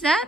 that?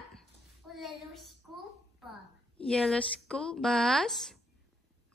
Yellow school bus. Yellow school bus?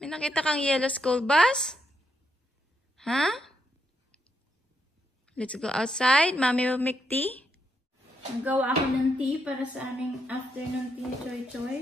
May nakita kang yellow school bus? Huh? Let's go outside. Mommy will make tea. Nagawa ako ng tea para sa aming afternoon tea choy choy.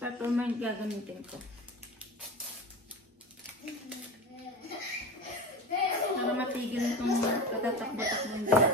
Peppermint gagamitin ko. Para matigil itong patatakbo-takbong dito.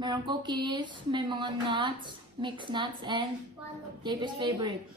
Meron cookies, may mga nuts, mixed nuts, and David's favorite,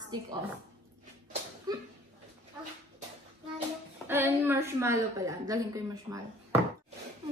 stick off. And marshmallow pala. Dalhin ko yung marshmallow.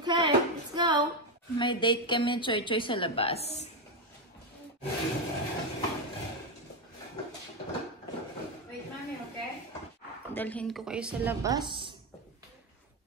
Okay, let's go. May date kami ni Choy Choy sa labas. Wait, mami, okay? Dalhin ko kayo sa labas.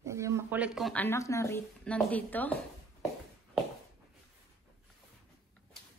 Dahil yung makulit kong anak na nandito.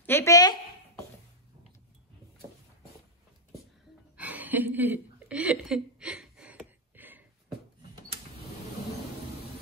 JP!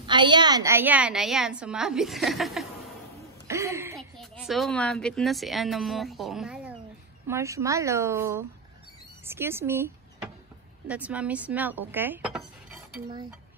Ayan, ayan, ayan. Sumabit na. Sumabit na si ano mo kong Marshmallow. marshmallow. Excuse me. That's mommy's milk, okay?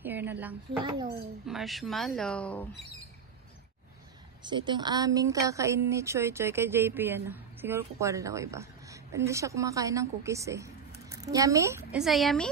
Here na lang. Marshmallow. Marshmallow. So, ito yung aming kakain ni Choy Choy kay JP, ano. Siguro kukuha rin ako iba. Pero Hindi siya kumakain ng cookies, eh. Yummy? Is that yummy?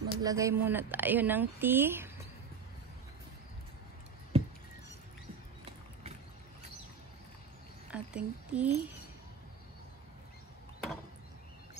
Maglagay muna tayo ng tea. Ating tea.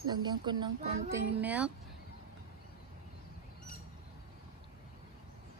Lagyan ko ng konting milk.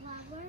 Flower.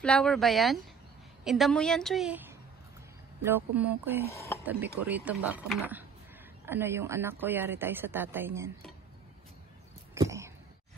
Flower. Ba yan? Inda mo yan, Choy. Loko mo ko eh. Tabi ko rito baka ma... Ano yung anak ko, yari tayo sa tatay niyan. Okay.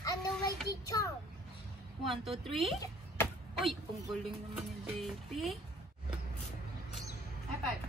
Ano may di chong? One, two, three. Uy, ang galing naman ni JP. High five.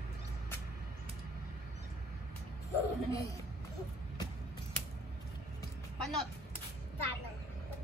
Panot. Paano?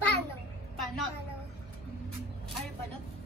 Panot. Paano? Are you panot?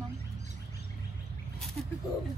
Mm, kiss mommy.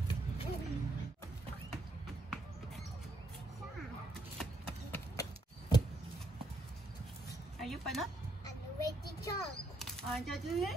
Are you panot? Ano may di chong? Ah, jajulin.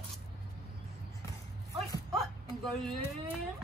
Oy, oh, ang galing.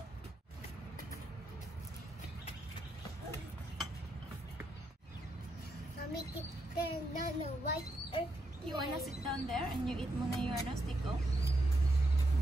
Mami, kita na na white earth. You wanna sit down there and you eat muna your ano, sticko? You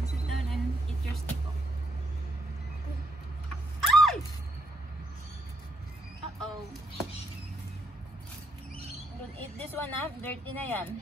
Sit down and eat your sticko. Ay! Uh-oh. Don't eat this one ah. Dirty na yan.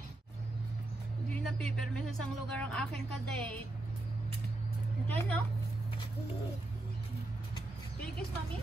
Hindi na pipirmi sa isang lugar ang aking kadate. Okay, no? Can you kiss mommy?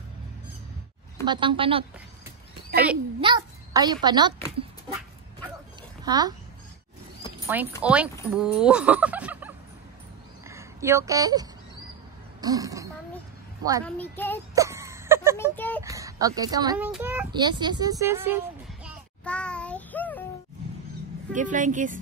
Batang panot. Are you, are you panot? Ha? Oink, oink. Boo. you okay? Mami, What? mami, get. Mami, get. Okay, come on. Mami, get. Yes, yes, yes, yes, yes. Bye. Give flying kiss.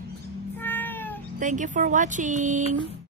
Bye. Thank you for watching.